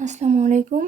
আসসালামু আলাইকুম।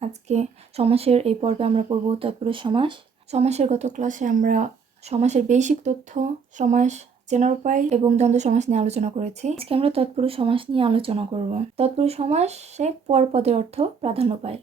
আজকে সমাসের এই পর্বে আমরা পড়ব তৎপুরুষ সমাস। সমাসের গত ক্লাসে আমরা সমাসের বেসিক তথ্য, সমাস চেনার উপায় এবং দ্বন্দ্ব সমাস নিয়ে আলোচনা করেছি। আজকে আমরা তৎপুরুষ সমাস নিয়ে আলোচনা করব। তৎপুরুষ সমাসে পরপদের অর্থ প্রাধান্য পায়।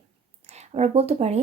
আমরা বলতে পারি,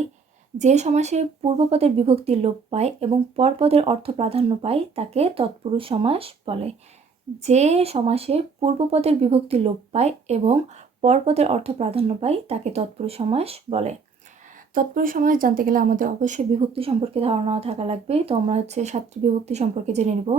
যে সমাসে পূর্বপদের বিভক্তি লোপ পায় এবং পরপদের অর্থ প্রাধান্য পায় তাকে তৎপুরুষ সমাস বলে। যে সমাসে পূর্বপদের বিভক্তি লোপ পায় এবং পরপদের অর্থ প্রাধান্য পায় তাকে তৎপুরুষ সমাস বলে। তৎপুরুষ সমাস জানতে গেলে আমাদের অবশ্যই বিভক্তি সম্পর্কে ধারণা থাকা লাগবে। তো আমরা হচ্ছে সাতটি বিভক্তি সম্পর্কে জেনে নেব।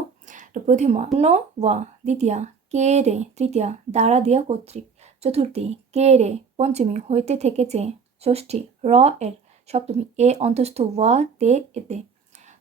তো প্রথমা, ন ওয়া দ্বিতীয়া, কে, রে, তৃতীয়া, দ্বারা দিয়া কর্তৃক। চতুর্থী, কে, রে, পঞ্চমী, হইতে থেকেছে। ষষ্ঠী, র, এর সপ্তমী, এ, অন্তস্থ ওয়া তে, এতে।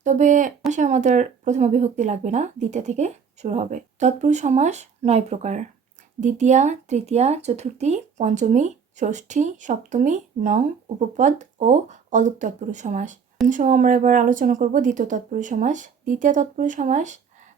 তবে সমাসে আমাদের প্রথম বিভক্তি লাগবে না, দ্বিতীয় থেকে শুরু হবে। তৎপুরুষ সমাস নয় প্রকার। দ্বিতীয়া, তৃতীয়া, চতুর্থী, পঞ্চমী, ষষ্ঠী, সপ্তমী, নং, উপপদ ও অলুক তৎপুরুষ সমাস। সো আমরা এবার আলোচনা করব দ্বিতীয় তৎপুরুষ সমাস। দ্বিতীয় তৎপুরুষ সমাস,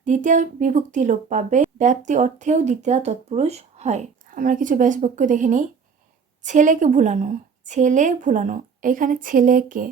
দ্বিতীয় বিভক্তি লোপ পাবে, ব্যাপ্তি অর্থেও দ্বিতীয় তৎপুরুষ হয়। আমরা কিছু ব্যাসবাক্য দেখে নিই। ছেলেকে ভুলানো, ছেলে ভুলানো, এখানে ছেলেকে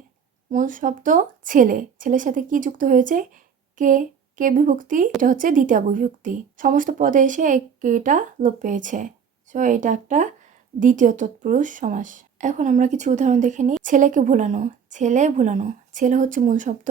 মূল শব্দ ছেলে। ছেলের সাথে কি যুক্ত হয়েছে? কে? কে বিভক্তি? এটা হচ্ছে দ্বিতীয় বিভক্তি। সমস্ত পদে এসে কেটা লোপ পেয়েছে। সো এটা একটা দ্বিতীয় তৎপুরুষ সমাস। এখন আমরা কিছু উদাহরণ দেখে নিই। ছেলেকে ভুলানো। ছেলে ভুলানো। ছেলে হচ্ছে মূল শব্দ।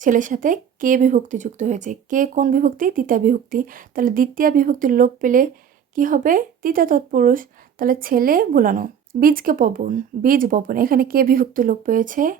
ছেলের সাথে কে বিভক্তি যুক্ত হয়েছে? কে কোন বিভক্তি? দ্বিতীয় বিভক্তি। তাহলে দ্বিতীয় বিভক্তির লোপ পেলে কি হবে? তৃতীয় তৎপুরুষ। তাহলে ছেলে ভুলানো। বীজকে পবন বীজ বপন। এখানে কে বিভক্তি লোপ পেয়েছে?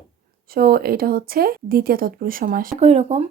সো এটা হচ্ছে দ্বিতীয় তৎপুরুষ সমাস। একই রকম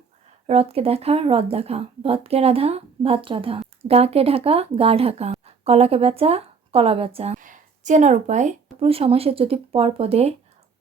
রথকে দেখা, রথ দেখা। ভাতকে রাধা ভাত রাধা। গাকে ঢাকা, গা ঢাকা। কলাকে বেচা, কলা বেচা। চেনার উপায় পুরুষ সমাসের যদি পরপদে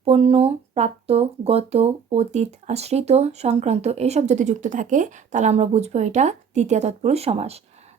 পণ্য, প্রাপ্ত, গত, অতীত, আশ্রিত, সংক্রান্ত এসব যদি যুক্ত থাকে, তাহলে আমরা বুঝব এটা দ্বিতীয় তৎপুরুষ সমাস।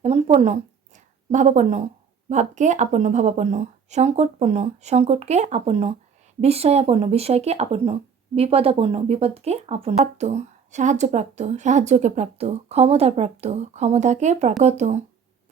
যেমন পণ্য, ভাবাপন্ন। ভাবকে আপন্ন, ভাবাপন্ন। সংকটপন্ন, সংকটকে আপন্ন। বিস্ময়াপন্ন, বিস্ময়কে আপন্ন। বিপদাপন্ন, বিপদকে আপন্ন। প্রাপ্ত। সাহায্যপ্রাপ্ত সাহায্যকে প্রাপ্ত ক্ষমতা প্রাপ্ত ক্ষমতাকে প্রাগত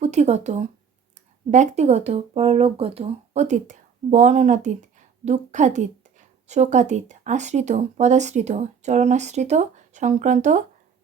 পুঁথিগত, ব্যক্তিগত, পরলোকগত, অতীত, বর্ণনাতীত, দুঃখাতীত, শোকাতীত, আশ্রিত, পদাশ্রিত, চরণাশ্রিত, সংক্রান্ত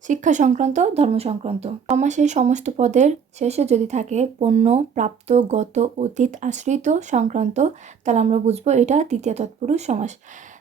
শিক্ষা সংক্রান্ত ধর্ম সংক্রান্ত সমাসের সমস্ত পদের শেষে যদি থাকে পণ্য, প্রাপ্ত, গত, অতীত, আশ্রিত, সংক্রান্ত, তাহলে আমরা বুঝব এটা দ্বিতীয় তৎপুরুষ সমাস।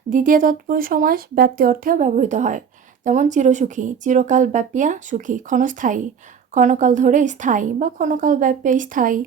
দ্বিতীয় তৎপুরুষ সমাস ব্যাপ্তি অর্থেও ব্যবহৃত হয়। যেমন চিরসুখী, চিরকাল ব্যাপিয়া সুখী, ক্ষণস্থায়ী, ক্ষণকাল ধরে স্থায়ী বা ক্ষণকাল ব্যাপিয়া স্থায়ী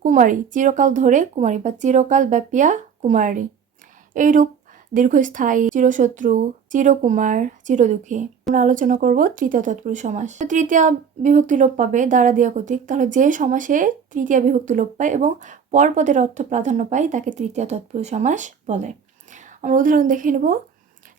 কুমারী, চিরকাল ধরে কুমারী বা চিরকাল ব্যাপিয়া কুমারী। এইরূপ দীর্ঘস্থায়ী, চিরশত্রু, চিরকুমার, চিরদুখী। আমরা আলোচনা করব তৃতীয় তৎপুরুষ সমাস। তৃতীয় বিভক্তি লোপ পাবে দ্বারা দিয়া কর্তৃক। তাহলে যে সমাসে তৃতীয় বিভক্তি লোপ পায় এবং পরপদের অর্থ প্রাধান্য পায়, তাকে তৃতীয় তৎপুরুষ সমাস বলে। আমরা উদাহরণ দেখে নেব।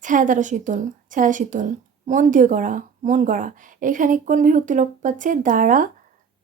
ছায়া দ্বারা শীতল, ছায়া শীতল মন দিয়ে গড়া, মন গড়া। এখানে কোন বিভক্তি লোপ পাচ্ছে? দ্বারা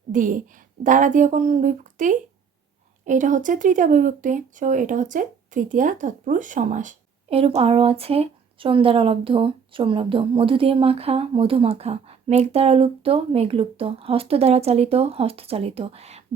দিয়ে। দ্বারা দিয়ে কোন বিভক্তি? এটা হচ্ছে তৃতীয় বিভক্তি। সো এটা হচ্ছে তৃতীয় তৎপুরুষ সমাস। এরূপ আরও আছে। শ্রম দ্বারা লব্ধ শ্রমলব্ধ মধু দিয়ে মাখা, মধু মাখা। মেঘ দ্বারা লুপ্ত, মেঘ লুপ্ত। হস্ত দ্বারা চালিত হস্তচালিত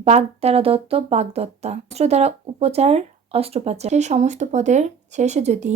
বাঘ দ্বারা দত্ত, বাঘ দত্তা। অস্ত্র দ্বারা উপচার, অস্ত্রোপচার। সেই সমস্ত পদের শেষে যদি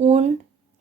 উন,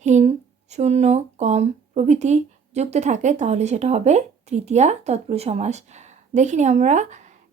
হীন, শূন্য, কম প্রভৃতি যুক্ত থাকে, তাহলে সেটা হবে তৃতীয়া তৎপুরুষ সমাস। দেখিনি আমরা,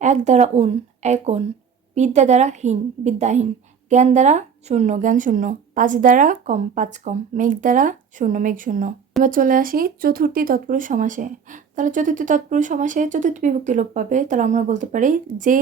এক দ্বারা উন, এক একন বিদ্যা দ্বারা হীন, বিদ্যাহীন, জ্ঞান দ্বারা শূন্য, জ্ঞান শূন্য, পাঁচ দ্বারা কম, পাঁচ কম, মেঘ দ্বারা শূন্য, মেঘ শূন্য। এবার চলে আসি চতুর্থী তৎপুরুষ সমাসে। তাহলে চতুর্থী তৎপুরুষ সমাসে চতুর্থ বিভক্তি লোপ পাবে। তাহলে আমরা বলতে পারি যে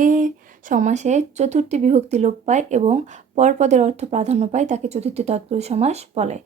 সমাসে চতুর্থী বিভক্তি লোপ পায় এবং পরপদের অর্থ প্রাধান্য পায়, তাকে চতুর্থী তৎপুরুষ সমাস বলে।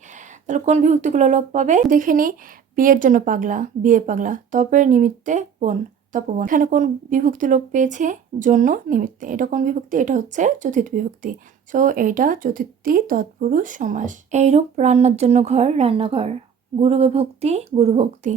তাহলে কোন বিভক্তিগুলো লোপ পাবে? দেখে নিই বিয়ের জন্য পাগলা, বিয়ে পাগলা, তপের নিমিত্তে বোন, তপবন। এখানে কোন বিভক্তি লোপ পেয়েছে? জন্য নিমিত্তে। এটা কোন বিভক্তি? এটা হচ্ছে চতুর্থ বিভক্তি। সো এইটা চতুর্থী তৎপুরুষ সমাস। এইরূপ রান্নার জন্য ঘর, রান্নাঘর। গুরু বিভক্তি, গুরু ভক্তি।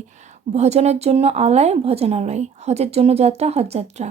ভজনের জন্য আলয়, ভজনালয়। হজের জন্য যাত্রা হজযাত্রা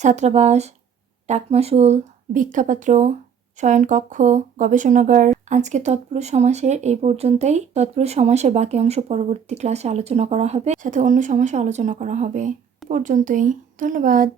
ছাত্রাবাস টাকমাসুল ভিক্ষাপাত্র, শয়নকক্ষ, গবেষণাগার। আজকে তৎপুরুষ সমাসের এই পর্যন্তই। তৎপুরুষ সমাসের বাকি অংশ পরবর্তী ক্লাসে আলোচনা করা হবে, সাথে অন্য সমাসে আলোচনা করা হবে। পর্যন্তই। ধন্যবাদ।